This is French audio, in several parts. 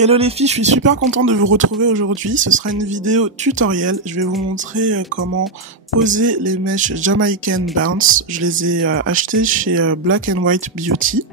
Hello les filles, je suis super contente de vous retrouver aujourd'hui. Ce sera une vidéo tutoriel. Je vais vous montrer euh, comment poser les mèches Jamaican Bounce. Je les ai euh, achetées chez euh, Black and White Beauty.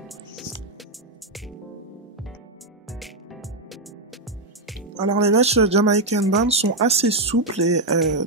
Alors les mèches Jamaican Bounce sont assez souples et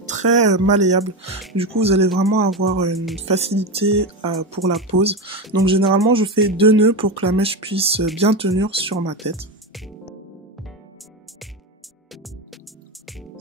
très malléables. Du coup vous allez vraiment avoir une facilité pour la pose. Donc généralement je fais deux nœuds pour que la mèche puisse bien tenir sur ma tête.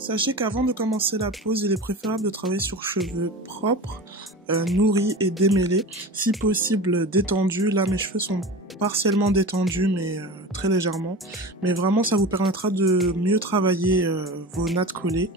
Sachez qu'avant de commencer la pose, il est préférable de travailler sur cheveux propres, euh, nourris et démêlés, si possible détendus. Là, mes cheveux sont partiellement détendus, mais euh, très légèrement. Mais vraiment, ça vous permettra de mieux travailler euh, vos nattes collées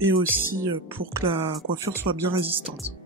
et aussi pour que la coiffure soit bien résistante.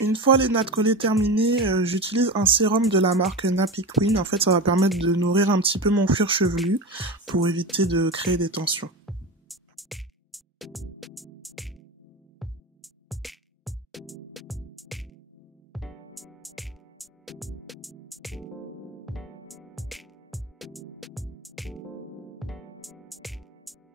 Une fois les nattes collées terminées, euh, j'utilise un sérum de la marque Nappy Queen. En fait, ça va permettre de nourrir un petit peu mon cuir chevelu pour éviter de créer des tensions.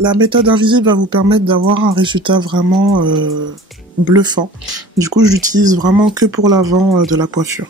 La méthode invisible va vous permettre d'avoir un résultat vraiment euh, bluffant. Du coup, je l'utilise vraiment que pour l'avant euh, de la coiffure.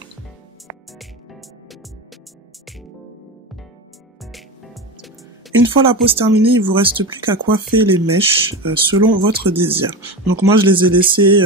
Une fois la pose terminée, il vous reste plus qu'à coiffer les mèches euh, selon votre désir. Donc moi je les ai laissés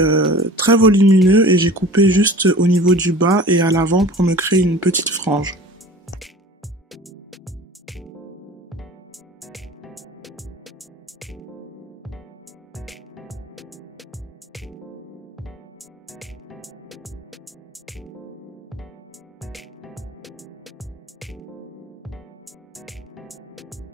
très volumineux et j'ai coupé juste au niveau du bas et à l'avant pour me créer une petite frange.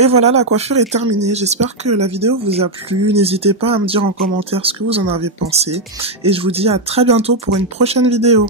Et voilà, la coiffure est terminée. J'espère que la vidéo vous a plu. N'hésitez pas à me dire en commentaire ce que vous en avez pensé. Et je vous dis à très bientôt pour une prochaine vidéo.